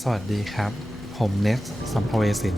สวัสดีครับ ผมเน็กสัมภเวสิน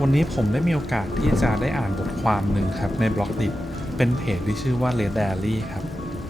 วันนี้ผมได้มีโอกาสที่จะได้อ่านบทความหนึ่งครับในบล็อกดิบเป็นเพจที่ชื่อว่า Red Diary ครับ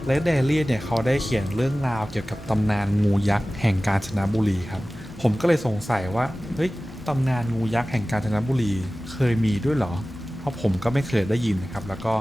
Red Diary เนี่ยเขาได้เขียนเรื่องราวเกี่ยวกับตำนานงูยักษ์แห่งกาญจนบุรีครับ ผมก็เลยสงสัยว่าเฮ้ยตำนานงูยักษ์แห่งกาญจนบุรีเคยมีด้วยเหรอ เพราะผมก็ไม่เคยได้ยินนะครับ แล้วก็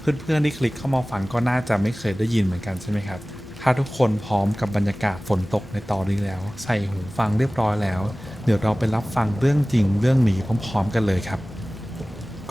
เพื่อนๆที่คลิกเข้ามาฟังก็น่าจะไม่เคยได้ยินเหมือนกันใช่ไหมครับ ถ้าทุกคนพร้อมกับบรรยากาศฝนตกในตอนนี้แล้ว ใส่หูฟังเรียบร้อยแล้ว เดี๋ยวเราไปรับฟังเรื่องจริงเรื่องนี้พร้อมๆกันเลยครับ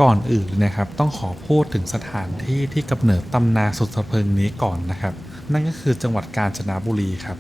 ก่อนอื่นนะครับ ต้องขอพูดถึงสถานที่ที่กำเนิดตำนานสุดสะเพงนี้ก่อนนะครับ นั่นก็คือจังหวัดกาญจนบุรีครับ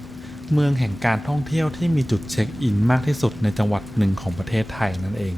เมืองแห่งการท่องเที่ยวที่มีจุดเช็คอินมากที่สุดในจังหวัดหนึ่งของประเทศไทยนั่นเอง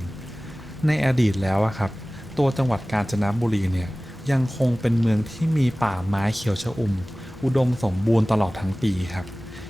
ในอดีตแล้วอะครับ ตัวจังหวัดกาญจนบุรีเนี่ยยังคงเป็นเมืองที่มีป่าไม้เขียวชอุ่ม อุดมสมบูรณ์ตลอดทั้งปีครับ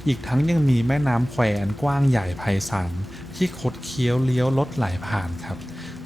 อีกทั้งยังมีแม่น้ำแควอันกว้างใหญ่ไพศาลที่คดเคี้ยวเลี้ยวลดไหลผ่านครับ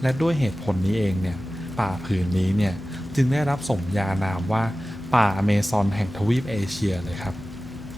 และด้วยเหตุผลนี้เองเนี่ยป่าผืนนี้เนี่ยจึงได้รับสมญานามว่าป่าอเมซอนแห่งทวีปเอเชียเลยครับ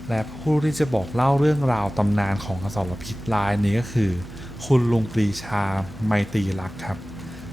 และผู้ที่จะบอกเล่าเรื่องราวตำนานของอสรพิษรายนี้ก็คือ คุณลุงปรีชาไมตรีรักษ์ครับ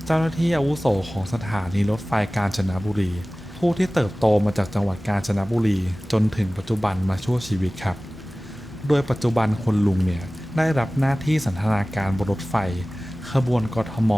เจ้าหน้าที่อาวุโสของสถานีรถไฟกาญจนบุรี ผู้ที่เติบโตมาจากจังหวัดกาญจนบุรี จนถึงปัจจุบันมาชั่วชีวิตครับ โดยปัจจุบันคุณลุงเนี่ยได้รับหน้าที่สันทนาการบนรถไฟ ขบวนกทม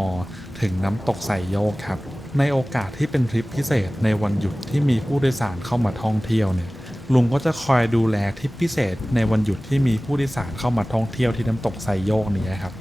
ถึงน้ำตกไสโยกครับ ในโอกาสที่เป็นทริปพิเศษในวันหยุดที่มีผู้โดยสารเข้ามาท่องเที่ยวเนี่ยลุงก็จะคอยดูแลทริปพิเศษในวันหยุดที่มีผู้โดยสารเข้ามาท่องเที่ยวที่น้ำตกไซโยกนี้ครับ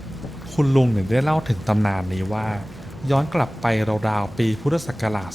คุณลุงเนี่ยได้เล่าถึงตำนานนี้ว่า ย้อนกลับไปราวๆปีพุทธศักราช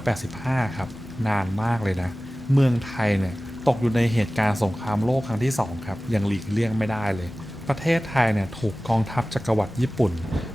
2485 ครับ นานมากเลยนะ เมืองไทยเนี่ยตกอยู่ในเหตุการณ์สงครามโลกครั้งที่ 2 ครับ ยังหลีกเลี่ยงไม่ได้เลย ประเทศไทยเนี่ยถูกกองทัพจักรวรรดิญี่ปุ่น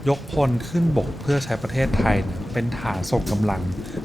ยกพลขึ้นบกเพื่อใช้ประเทศไทยเนี่ยเป็นฐานส่งกำลัง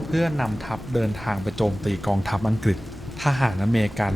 เพื่อนำทัพเดินทางไปโจมตีกองทัพอังกฤษ ทหารอเมริกัน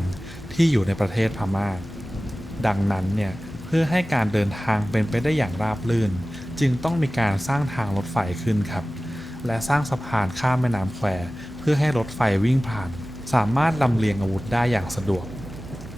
ที่อยู่ในประเทศพม่า ดังนั้นเนี่ยเพื่อให้การเดินทางเป็นไปได้อย่างราบรื่น จึงต้องมีการสร้างทางรถไฟขึ้นครับ และสร้างสะพานข้ามแม่น้ำแควเพื่อให้รถไฟวิ่งผ่าน สามารถลำเลียงอาวุธได้อย่างสะดวก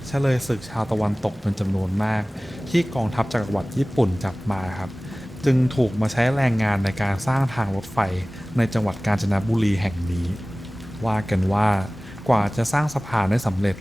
เฉลยศึกชาวตะวันตกเป็นจำนวนมาก ที่กองทัพจักรวรรดิญี่ปุ่นจับมาครับ จึงถูกมาใช้แรงงานในการสร้างทางรถไฟในจังหวัดกาญจนบุรีแห่งนี้ ว่ากันว่ากว่าจะสร้างสะพานได้สำเร็จ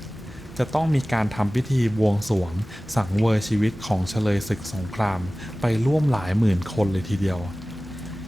จะต้องมีการทำพิธีบวงสรวง สังเวยชีวิตของเฉลยศึกสงคราม ไปร่วมหลายหมื่นคนเลยทีเดียว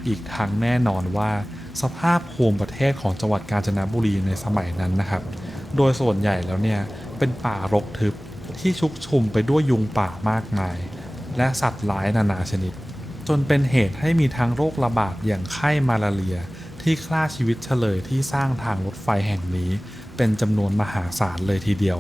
อีกทั้งแน่นอนว่า สภาพภูมิประเทศของจังหวัดกาญจนบุรีในสมัยนั้นนะครับ โดยส่วนใหญ่แล้วเนี่ยเป็นป่ารกทึบที่ชุกชุมไปด้วยยุงป่ามากมาย และสัตว์หลายนานาชนิด จนเป็นเหตุให้มีทั้งโรคระบาดอย่างไข้มาลาเรีย ที่ฆ่าชีวิตเฉลยที่สร้างทางรถไฟแห่งนี้ เป็นจำนวนมหาศาลเลยทีเดียว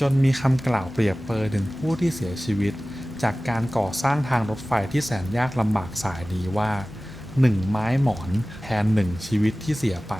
จนมีคำกล่าวเปรียบเปรยถึงผู้ที่เสียชีวิต จากการก่อสร้างทางรถไฟที่แสนยากลำบากสายนี้ว่าหนึ่งไม้หมอนแทนหนึ่งชีวิตที่เสียไป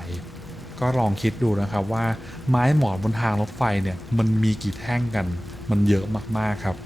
ก็ลองคิดดูนะครับว่าไม้หมอนบนทางรถไฟเนี่ยมันมีกี่แท่งกัน มันเยอะมากๆครับ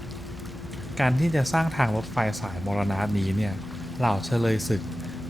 การที่จะสร้างทางรถไฟสายมรณะนี้เนี่ยเหล่าเฉลยศึก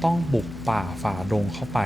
ต้องบุกป่าฝ่าดงเข้าไป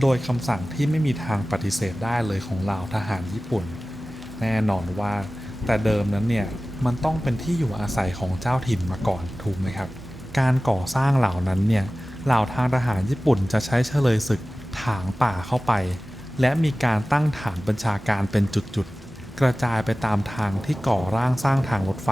โดยคำสั่งที่ไม่มีทางปฏิเสธได้เลยของเหล่าทหารญี่ปุ่น แน่นอนว่า แต่เดิมนั้นเนี่ยมันต้องเป็นที่อยู่อาศัยของเจ้าถิ่นมาก่อนถูกไหมครับ การก่อสร้างเหล่านั้นเนี่ยเหล่าทางทหารญี่ปุ่นจะใช้เฉลยศึกถางป่าเข้าไป และมีการตั้งฐานบัญชาการเป็นจุดๆ กระจายไปตามทางที่ก่อร่างสร้างทางรถไฟ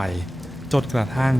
จนกระทั่ง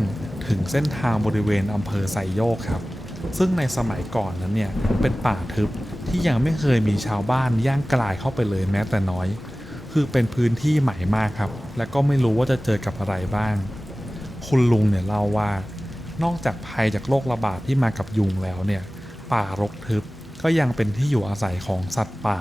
ถึงเส้นทางบริเวณอำเภอไซโยกครับ ซึ่งในสมัยก่อนนั้นเนี่ยเป็นป่าทึบที่ยังไม่เคยมีชาวบ้านย่างกลายเข้าไปเลยแม้แต่น้อย คือเป็นพื้นที่ใหม่มากครับ และก็ไม่รู้ว่าจะเจอกับอะไรบ้าง คุณลุงเนี่ยเล่าว่านอกจากภัยจากโรคระบาดที่มากับยุงแล้วเนี่ย ป่ารกทึบก็ยังเป็นที่อยู่อาศัยของสัตว์ป่า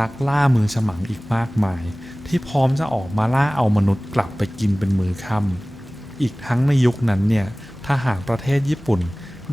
นักล่ามือฉมังอีกมากมาย ที่พร้อมจะออกมาล่าเอามนุษย์กลับไปกินเป็นมือค่ำอีกทั้งในยุคนั้นเนี่ยทหารประเทศญี่ปุ่น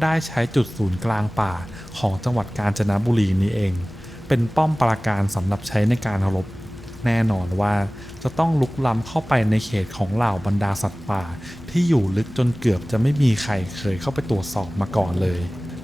ได้ใช้จุดศูนย์กลางป่าของจังหวัดกาญจนบุรีนี้เอง เป็นป้อมปราการสำหรับใช้ในการรบแน่นอนว่าจะต้องลุกล้ำเข้าไปในเขตของเหล่าบรรดาสัตว์ป่า ที่อยู่ลึกจนเกือบจะไม่มีใครเคยเข้าไปตรวจสอบมาก่อนเลย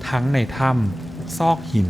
ทั้งในถ้ำซอกหิน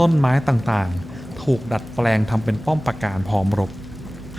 ต้นไม้ต่างๆ ถูกดัดแปลงทำเป็นป้อมปราการพร้อมรบ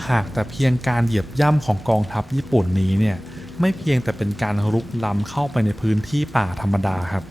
หากแต่เพียงการเหยียบย่ำของกองทัพญี่ปุ่นนี้เนี่ย ไม่เพียงแต่เป็นการลุกล้ำเข้าไปในพื้นที่ป่าธรรมดาครับ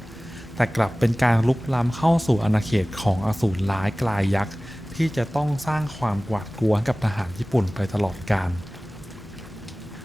แต่กลับเป็นการลุกล้ำเข้าสู่อาณาเขตของอสูรร้ายกลายยักษ์ที่จะต้องสร้างความหวาดกลัวกับทหารญี่ปุ่นไปตลอดกาล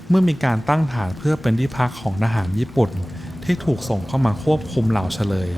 เมื่อมีการตั้งฐานเพื่อเป็นที่พักของทหารญี่ปุ่น ที่ถูกส่งเข้ามาควบคุมเหล่าเฉลย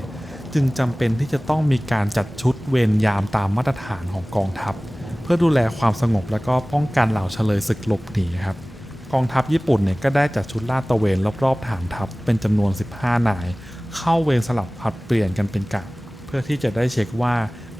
จึงจำเป็นที่จะต้องมีการจัดชุดเวรยามตามมาตรฐานของกองทัพ เพื่อดูแลความสงบและก็ป้องกันเหล่าเฉลยศึกหลบหนีครับ องทัพญี่ปุ่นเนี่ยก็ได้จัดชุดลาดตระเวนรอบๆฐานทัพเป็นจำนวน 15 นาย เข้าเวรสลับผัดเปลี่ยนกันเป็นกะเพื่อที่จะได้เช็คว่า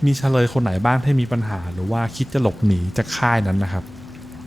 มีเฉลยคนไหนบ้างที่มีปัญหา หรือว่าคิดจะหลบหนีจากค่ายนั้นนะครับ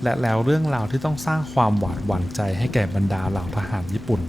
และแล้วเรื่องราวที่ต้องสร้างความหวาดหวั่นใจให้แก่บรรดาเหล่าทหารญี่ปุ่น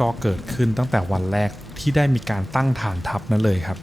ก็เกิดขึ้นตั้งแต่วันแรกที่ได้มีการตั้งฐานทัพนั้นเลยครับ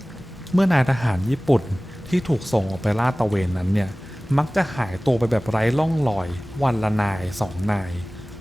เมื่อนายทหารญี่ปุ่นที่ถูกส่งออกไปลาดตระเวนนั้นเนี่ยมักจะหายตัวไปแบบไร้ล่องรอย วันละนายสองนาย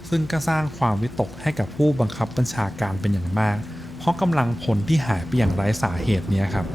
ซึ่งก็สร้างความวิตกให้กับผู้บังคับบัญชาการเป็นอย่างมาก เพราะกำลังพลที่หายไปอย่างไร้สาเหตุนี้ครับ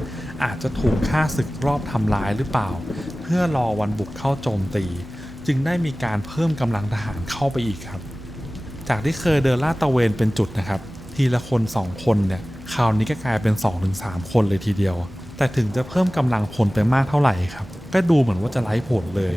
อาจจะถูกฆ่าศึกรอบทำร้ายหรือเปล่า เพื่อรอวันบุกเข้าโจมตี จึงได้มีการเพิ่มกำลังทหารเข้าไปอีกครับ จากที่เคยเดินลาดตะเวนเป็นจุดนะครับ ทีละคนสองคนเนี่ยคราวนี้ก็กลายเป็น 2-3 คนเลยทีเดียว แต่ถึงจะเพิ่มกำลังพลไปมากเท่าไหร่ครับ ก็ดูเหมือนว่าจะไร้ผลเลย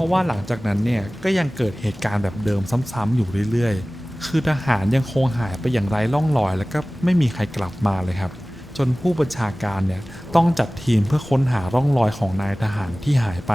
ราะว่าหลังจากนั้นเนี่ยก็ยังเกิดเหตุการณ์แบบเดิมซ้ำๆอยู่เรื่อยๆ คือทหารยังคงหายไปอย่างไร้ร่องรอย แล้วก็ไม่มีใครกลับมาเลยครับ จนผู้บัญชาการเนี่ยต้องจัดทีมเพื่อค้นหาร่องรอยของนายทหารที่หายไป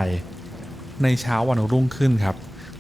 ในเช้าวันรุ่งขึ้นครับ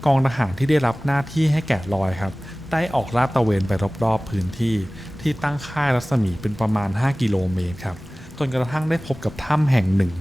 กองทหารที่ได้รับหน้าที่ให้แกะรอยครับได้ออกลาดตระเวนไปรอบๆพื้นที่ที่ตั้งค่ายรัศมีเป็นประมาณ 5 กิโลเมตรครับจนกระทั่งได้พบกับถ้ำแห่งหนึ่ง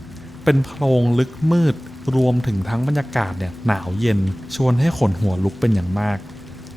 เป็นโพรงลึกมืด รวมถึงทั้งบรรยากาศเนี่ยหนาวเย็นชวนให้ขนหัวลุกเป็นอย่างมาก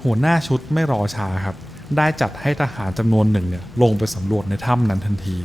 หัวหน้าชุดไม่รอช้าครับ ได้จัดให้ทหารจำนวนหนึ่งเนี่ยลงไปสำรวจในถ้ำนั้นทันที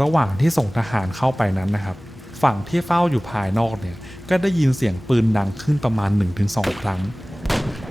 ระหว่างที่ส่งทหารเข้าไปนั้นนะครับ ฝั่งที่เฝ้าอยู่ภายนอกเนี่ยก็ได้ยินเสียงปืนดังขึ้นประมาณ 1-2 ครั้ง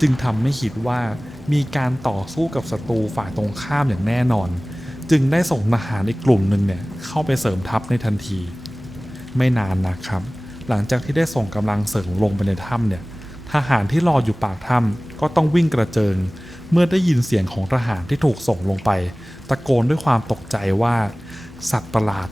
จึงทำให้คิดว่ามีการต่อสู้กับศัตรูฝ่ายตรงข้ามอย่างแน่นอน จึงได้ส่งทหารอีกกลุ่มหนึ่งเนี่ยเข้าไปเสริมทัพในทันที ไม่นานนะครับ หลังจากที่ได้ส่งกำลังเสริมลงไปในถ้ำเนี่ยทหารที่รออยู่ปากถ้ำก็ต้องวิ่งกระเจิง เมื่อได้ยินเสียงของทหารที่ถูกส่งลงไป ตะโกนด้วยความตกใจว่า สัตว์ประหลาด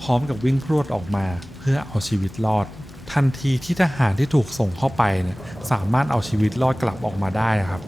พร้อมกับวิ่งพรวดออกมา เพื่อเอาชีวิตรอด ทันทีที่ทหารที่ถูกส่งเข้าไปเนี่ยสามารถเอาชีวิตรอดกลับออกมาได้ครับ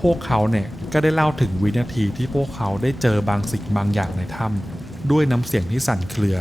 พวกเขาเนี่ยก็ได้เล่าถึงวินาทีที่พวกเขาได้เจอบางสิ่งบางอย่างในถ้ำด้วยน้ำเสียงที่สั่นเครือ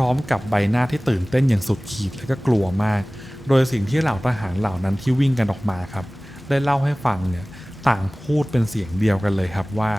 ร้อมกับใบหน้าที่ตื่นเต้นอย่างสุดขีดและก็กลัวมาก โดยสิ่งที่เหล่าทหารเหล่านั้นที่วิ่งกันออกมาครับ ได้เล่าให้ฟังเนี่ยต่างพูดเป็นเสียงเดียวกันเลยครับว่า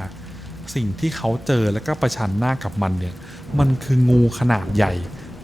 สิ่งที่เขาเจอและก็ประชันหน้ากับมันเนี่ยมันคืองูขนาดใหญ่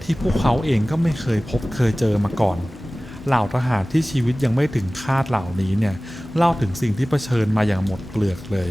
ที่พวกเขาเองก็ไม่เคยพบเคยเจอมาก่อน เหล่าทหารที่ชีวิตยังไม่ถึงคาดเหล่านี้เนี่ยเล่าถึงสิ่งที่เผชิญมาอย่างหมดเปลือกเลย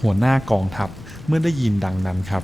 หัวหน้ากองทัพเมื่อได้ยินดังนั้นครับ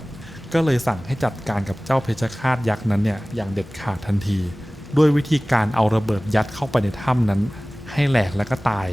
ก็เลยสั่งให้จัดการกับเจ้าเพชฌฆาตยักษ์นั้นเนี่ยอย่างเด็ดขาดทันที ด้วยวิธีการเอาระเบิดยัดเข้าไปในถ้ำนั้น ให้แหลกแล้วก็ตาย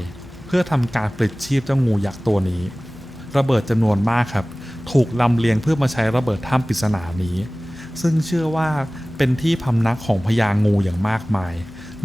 เพื่อทำการปลิดชีพเจ้างูยักษ์ตัวนี้ ระเบิดจำนวนมากครับ ถูกลำเลียงเพื่อมาใช้ระเบิดถ้ำปริศนานี้ ซึ่งเชื่อว่าเป็นที่พำนักของพญางูอย่างมากมาย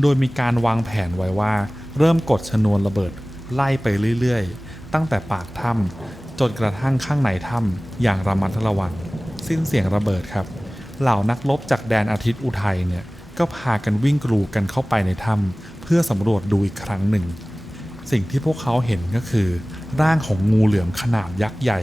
โดยมีการวางแผนไว้ว่า เริ่มกดชนวนระเบิดไล่ไปเรื่อยๆ ตั้งแต่ปากถ้ำจนกระทั่งข้างในถ้ำอย่างระมัดระวัง สิ้นเสียงระเบิดครับ เหล่านักรบจากแดนอาทิตย์อุทัยเนี่ยก็พากันวิ่งกรูกันเข้าไปในถ้ำเพื่อสำรวจดูอีกครั้งหนึ่ง สิ่งที่พวกเขาเห็นก็คือ ร่างของงูเหลือมขนาดยักษ์ใหญ่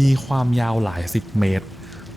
มีความยาวหลายสิบเมตร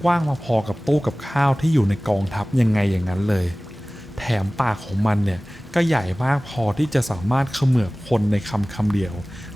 กว้างมาพอกับตู้กับข้าวที่อยู่ในกองทัพยังไงอย่างนั้นเลย แถมปากของมันเนี่ยก็ใหญ่มากพอที่จะสามารถเขมือบคนในคำคำเดียว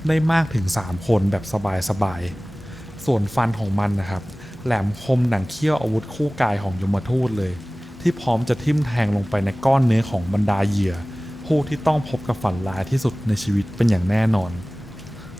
ได้มากถึง 3 คนแบบสบายๆส่วนฟันของมันนะครับ แหลมคมดังเขี้ยวอาวุธคู่กายของยมทูตเลย ที่พร้อมจะทิ่มแทงลงไปในก้อนเนื้อของบรรดาเหยื่อ ผู้ที่ต้องพบกับฝันร้ายที่สุดในชีวิตเป็นอย่างแน่นอน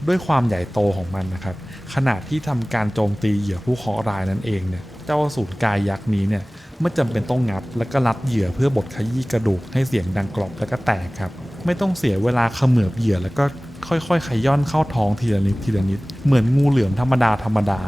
ด้วยความใหญ่โตของมันนะครับ ขณะที่ทำการโจมตีเหยื่อผู้เคราะห์ร้ายนั่นเองเนี่ยเจ้าสูรกายยักษ์นี้เนี่ยไม่จำเป็นต้องงับและก็รัดเหยื่อเพื่อบดขยี้กระดูกให้เสียงดังกรอบแล้วก็แตกครับ ไม่ต้องเสียเวลาเขมือบเหยื่อแล้วก็ค่อยๆขย้อนเข้าท้องทีละนิดทีละนิดเหมือนงูเหลือมธรรมดาธรรมดา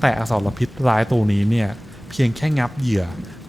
แต่อสรพิษร้ายตัวนี้เนี่ย เพียงแค่งับเหยื่อ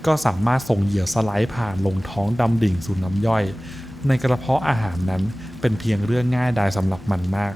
ก็สามารถส่งเหยื่อสไลด์ผ่านลงท้องดำดิ่งสู่น้ำย่อย ในกระเพาะอาหารนั้นเป็นเพียงเรื่องง่ายดายสำหรับมันมาก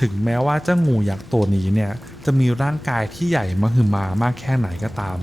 ถึงแม้ว่าเจ้างูยักษ์ตัวนี้เนี่ยจะมีร่างกายที่ใหญ่มหึมามากแค่ไหนก็ตาม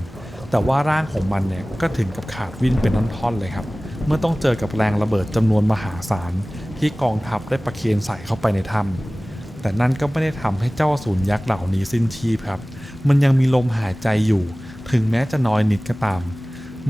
แต่ว่าร่างของมันเนี่ยก็ถึงกับขาดวิ่นเป็นท่อนๆเลยครับ เมื่อต้องเจอกับแรงระเบิดจำนวนมหาศาลที่กองทัพได้ประเคนใส่เข้าไปในถ้ำแต่นั่นก็ไม่ได้ทำให้เจ้าสูรยักษ์เหล่านี้สิ้นชีพครับ มันยังมีลมหายใจอยู่ ถึงแม้จะน้อยนิดก็ตาม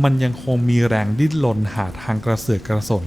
มันยังคงมีแรงดิ้นรนหาทางกระเสือกกระสน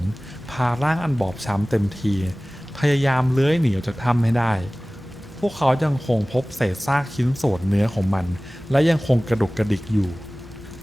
พาร่างอันบอบช้ำเต็มที พยายามเลื้อยหนีออกจากถ้ำให้ได้ พวกเขายังคงพบเศษซากชิ้นส่วนเนื้อของมัน และยังคงกระดุกกระดิกอยู่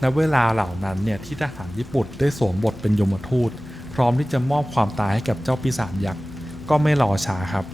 ณเวลาเหล่านั้นเนี่ยที่ทหารญี่ปุ่นได้สวมบทเป็นยมทูต พร้อมที่จะมอบความตายให้กับเจ้าปีศาจยักษ์ก็ไม่รอช้าครับ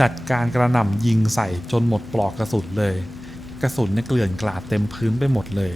จัดการกระหน่ำยิงใส่จนหมดปลอกกระสุนเลย กระสุนเนี่ยเกลื่อนกลาดเต็มพื้นไปหมดเลย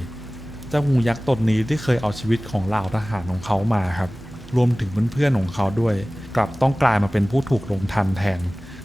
เจ้างูยักษ์ตนนี้ที่เคยเอาชีวิตของเหล่าทหารของเขามาครับ รวมถึงเพื่อนๆของเขาด้วย กลับต้องกลายมาเป็นผู้ถูกลงทันแทน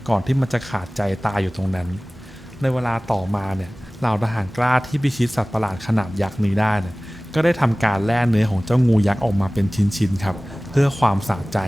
ก่อนที่มันจะขาดใจตายอยู่ตรงนั้น ในเวลาต่อมาเนี่ยเหล่าทหารกล้าที่พิชิตสัตว์ประหลาดขนาดยักษ์นี้ได้เนี่ยก็ได้ทำการแล่เนื้อของเจ้างูยักษ์ออกมาเป็นชิ้นๆครับ เพื่อความสะใจ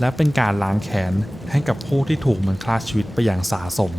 และเป็นการล้างแค้นให้กับผู้ที่ถูกมันฆ่าชีวิตไปอย่างสาสม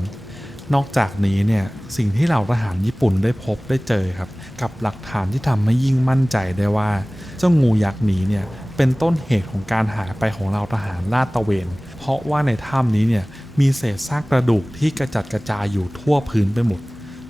นอกจากนี้เนี่ยสิ่งที่เหล่าทหารญี่ปุ่นได้พบได้เจอครับ กับหลักฐานที่ทำให้ยิ่งมั่นใจได้ว่าเจ้างูยักษ์นี้เนี่ยเป็นต้นเหตุของการหายไปของเราทหารลาดตระเวน เพราะว่าในถ้ำนี้เนี่ยมีเศษซากกระดูกที่กระจัดกระจายอยู่ทั่วพื้นไปหมด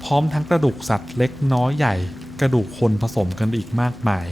พร้อมทั้งกระดูกสัตว์เล็กน้อยใหญ่ กระดูกคนผสมกันอีกมากมาย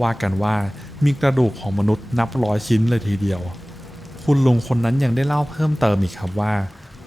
ว่ากันว่ามีกระดูกของมนุษย์นับร้อยชิ้นเลยทีเดียว คุณลุงคนนั้นยังได้เล่าเพิ่มเติมอีกครับว่า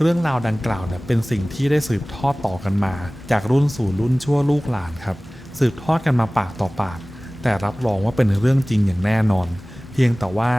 เรื่องราวดังกล่าวเนี่ยเป็นสิ่งที่ได้สืบทอดต่อกันมา จากรุ่นสู่รุ่นชั่วลูกหลานครับ สืบทอดกันมาปากต่อปาก แต่รับรองว่าเป็นเรื่องจริงอย่างแน่นอน เพียงแต่ว่า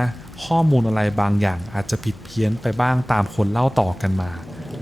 ข้อมูลอะไรบางอย่างอาจจะผิดเพี้ยนไปบ้างตามคนเล่าต่อกันมา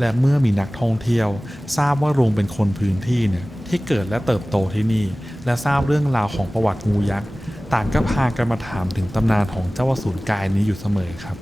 และเมื่อมีนักท่องเที่ยว ทราบว่าลุงเป็นคนพื้นที่เนี่ยที่เกิดและเติบโตที่นี่ และทราบเรื่องราวของประวัติงูยักษ์ต่างก็พากันมาถามถึงตำนานของเจ้าอสูรกายนี้อยู่เสมอครับ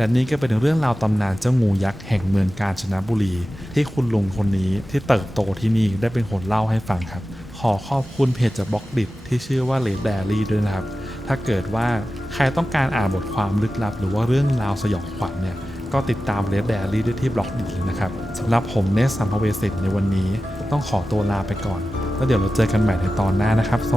และนี่ก็เป็นเรื่องราวตำนานเจ้างูยักษ์แห่งเมืองกาญจนบุรี ที่คุณลุงคนนี้ที่เติบโตที่นี่ได้เป็นคนเล่าให้ฟังครับ ขอขอบคุณเพจจากบล็อกดิบที่ชื่อว่าเลดแดรี่ด้วยนะครับ ถ้าเกิดว่าใครต้องการอ่านบทความลึกลับ หรือว่าเรื่องราวสยองขวัญเนี่ยก็ติดตามเลดแดรี่ได้ที่บล็อกดิเลยนะครับสำหรับผมเนสสัมภเวสิตในวันนี้ ต้องขอตัวลาไปก่อน แล้วเดี๋ยวเราเจอกันใหม่ในตอนหน้านะครับ ส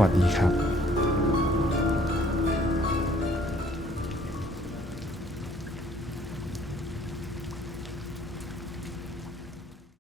วัสดีครับ